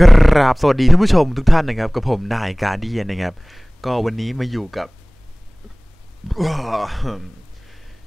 กราบสวัสดีท่านผู้ชมทุกท่านนะครับกับผมนายการเดียนนะครับ ก็วันนี้มาอยู่กับ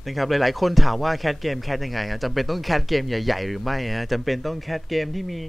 นะครับหลายๆ คนถามว่าแคทเกมแคทยังไงฮะจำเป็นต้องแคทเกมใหญ่ ๆ หรือไม่ฮะจำเป็นต้องแคทเกมที่มี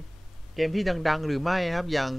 เกมที่ดัง ๆ หรือไม่ครับ อย่าง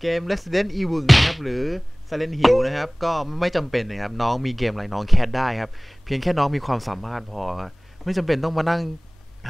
เกม Resident Evil นะครับหรือ Silent Hill นะครับ ก็ไม่จำเป็นนะครับ น้องมีเกมอะไรน้องแคทได้ครับ เพียงแค่น้องมีความสามารถพอ ไม่จำเป็นต้องมานั่ง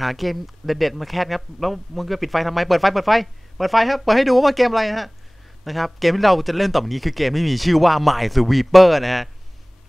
หาเกมเด็ดๆมาแคทครับแล้วมึงจะปิดไฟทำไมเปิดไฟเปิดไฟ เปิดไฟครับ เปิดให้ดูว่าเกมอะไรนะฮะนะครับเกมที่เราจะเล่นต่อไปนี้คือเกมที่มีชื่อว่า My Sweeper นะฮะ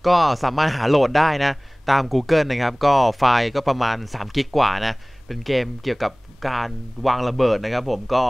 ก็สามารถหาโหลดได้นะ ตาม Google นะครับ ก็ไฟล์ก็ประมาณ3กิกกว่านะ เป็นเกมเกี่ยวกับการวางระเบิดนะครับผมก็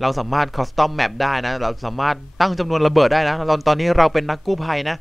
เราสามารถคอสตอมแมปได้นะ เราสามารถตั้งจำนวนระเบิดได้นะตอนตอนนี้เราเป็นนักกู้ภัยนะ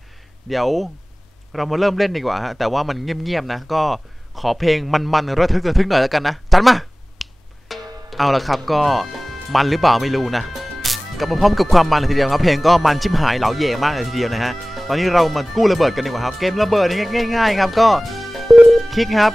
เดี๋ยวเรามาเริ่มเล่นดีกว่าฮะแต่ว่ามันเงียบๆนะ ก็ขอเพลงมันๆระทึกระทึกหน่อยแล้วกันนะ จัดมา เอาละครับก็ มันหรือเปล่าไม่รู้นะกลับมาพร้อมกับความมันเลยทีเดียวครับเพลงก็มันชิบหายเหลาเย่มากเลยทีเดียวนะฮะตอนนี้เรามากู้ระเบิดกันดีกว่าครับเกมระเบิดนี่ง่าย ๆ ครับก็คลิกครับ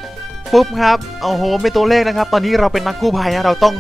ปุ๊บครับโอ้โหเป็นตัวเลขนะครับ ตอนนี้เราเป็นนักกู้ภัยนะเราต้อง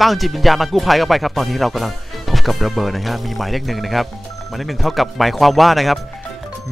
สร้างจิตวิญญาณนักกู้ภัยเข้าไปครับ ตอนนี้เรากำลังพบกับระเบิดนะฮะมีหมายเลขหนึ่งนะครับหมายเลขหนึ่งเท่ากับหมายความว่านะครับ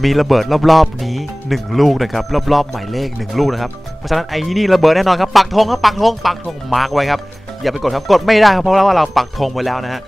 มีระเบิดรอบๆนี้ 1 ลูกนะครับรอบๆหมายเลข 1 ลูกนะครับ เพราะฉะนั้นไอ้นี่ระเบิดแน่นอนครับปักธงครับปักธงปักธงมาร์กไว้ครับอย่าไปกดครับกดไม่ได้ครับเพราะว่าเราปักธงไว้แล้วนะฮะ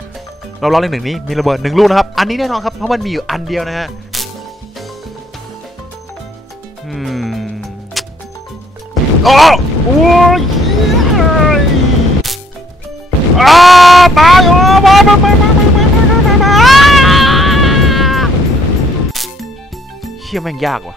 เราล้อเล่นหนึ่งนี้มีระเบิดหนึ่งลูกนะครับอันนี้แน่นอนครับเพราะมันมีอยู่อันเดียวนะฮะอืมอ้โอ้ยอ้าตายโอ้มามามามามามาเชี่ยแม่งยากว่ะ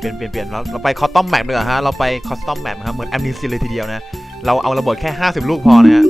เปลี่ยนเปลี่ยนเปลี่ยนเราเราไปคอสตอมแมปเลยเหรอฮะ เราไปคอสตอมแมปครับ เหมือนแอมนิซีเลยทีเดียวนะ เราเอาระเบิดแค่ 50 ลูกพอนะฮะ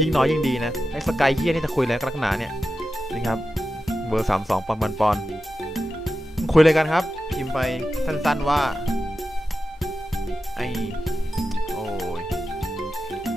ยิ่งน้อยยิ่งดีนะ ไอ้สกายเฮียนี่จะคุยอะไรกันนักหนาเนี่ยนะครับ เบอร์สามสองปอนปอนปอนคุยอะไรกันครับ พิมพ์ไปสั้นๆว่า ไอโอ้ย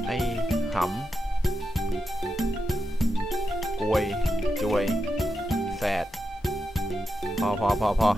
ไอหำกวยจวยแสดพอพอพอพอ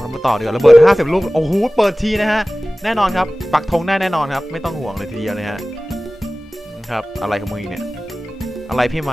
เรามาต่อดีกว่าระเบิด 50 ลูก โอ้โห เปิดทีนะฮะ แน่นอนครับ ปักธงได้แน่นอนครับ ไม่ต้องห่วงเลยทีเดียวนะฮะครับ อะไรของมึงอีกเนี่ย อะไรพี่ไหม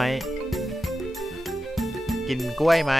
กินกล้วยไหม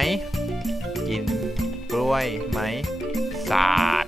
กินกล้วยไหมสาด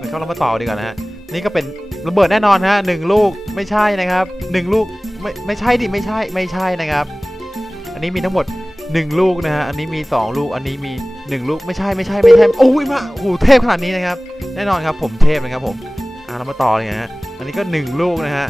มันเข้าเรามาต่อดีกว่านะฮะ นี่ก็เป็นระเบิดแน่นอนฮะหนึ่งลูกไม่ใช่นะครับหนึ่งลูกไม่ไม่ใช่ดิไม่ใช่ไม่ใช่นะครับ อันนี้มีทั้งหมด หนึ่งลูกนะฮะ อันนี้มีสองลูก อันนี้มีหนึ่งลูก ไม่ใช่ ไม่ใช่ ไม่ใช่ โอ้ยมาโอ้เทพขนาดนี้นะครับ แน่นอนครับ ผมเทพนะครับผม อ่าเรามาต่อเลยนะฮะ อันนี้ก็หนึ่งลูกนะฮะ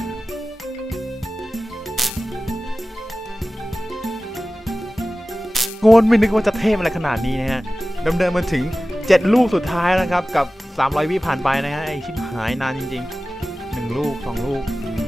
โงนไม่นึกว่าจะเทพอะไรขนาดนี้นะฮะดำเนินมาถึง 7 ลูกสุดท้ายแล้วนะครับ กับ 300 วิผ่านไปนะฮะ ไอชิบหายนานจริง ๆ 1 ลูก 2 ลูกอืม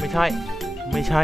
ไม่ใช่ ไม่ใช่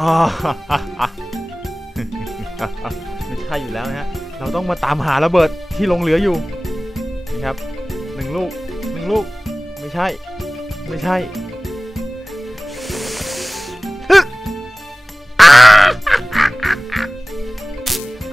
ฮ้ยอ่าไม่ใช่อยู่แล้วนะฮะ เราต้องมาตามหาระเบิดที่ลงเหลืออยู่นะครับหนึ่งลูกหนึ่งลูก ไม่ใช่ ไม่ใช่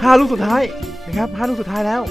ห้าลูกสุดท้ายนะครับห้าลูกสุดท้ายแล้ว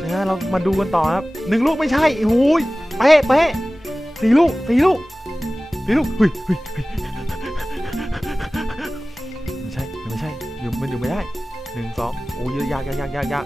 นะฮะเรามาดูกันต่อครับหนึ่งลูกไม่ใช่โอ้ยเป๊ะเป๊ะสี่ลูกสี่ลูกสี่ลูกเฮ้ยเฮ้ย มันอยู่ไม่ได้หนึ่งสองโอ้ยยากยากยากยากยาก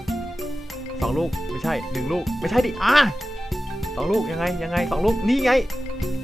สองลูกไม่ใช่หนึ่งลูกไม่ใช่ดิอะสองลูกยังไงยังไงสองลูกนี่ไง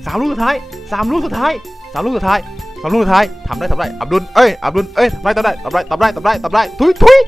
สามลูกสุดท้ายสามลูกสุดท้ายสามลูกสุดท้ายสามลูกสุดท้ายทำได้ทำได้อับดุลเอ้ยอับดุลเอ้ยทำได้ทำได้ทำได้ทำได้ทำได้ทำได้ทุยทุย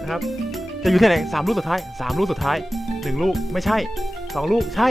นะครับจะอยู่ที่ไหนสามลูกสุดท้ายสามลูกสุดท้ายหนึ่งลูกไม่ใช่สองลูกใช่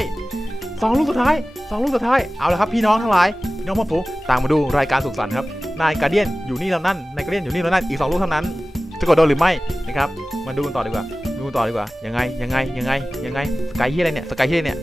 สองลูกสุดท้ายสองลูกสุดท้ายเอาละครับพี่น้องทั้งหลายพี่น้องพ่อฝูต่างมาดูรายการสุขสันต์ครับ นายการเดียนอยู่นี่แล้วนั่นนายการเดียนอยู่นี่แล้วนั่นอีกสองลูกเท่านั้นจะกดโดนหรือไม่นะครับมาดูกันต่อดีกว่าดูต่อดีกว่ายังไงยังไงยังไงยังไงสกายเฮียอะไรเนี่ยสกายเฮียเนี่ย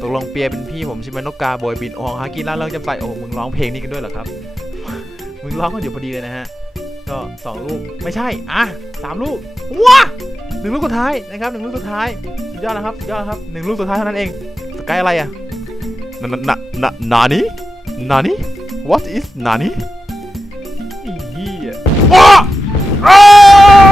ตกลงเปียเป็นพี่ผมใช่ไหมนกกาโบยบินโอ้หากินร้านเลิกจำใส่โอ้มึงร้องเพลงนี้กันด้วยเหรอครับมึงร้องกันอยู่พอดีเลยนะฮะก็สองลูกไม่ใช่อะสามลูกว้าหนึ่งลูกสุดท้ายนะครับหนึ่งลูกสุดท้ายสุดยอดนะครับสุดยอดครับหนึ่งลูกสุดท้ายเท่านั้นเองสกายอะไรอะนานานานานี่นานี่ what is นานี่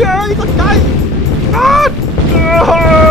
ghê con trai à!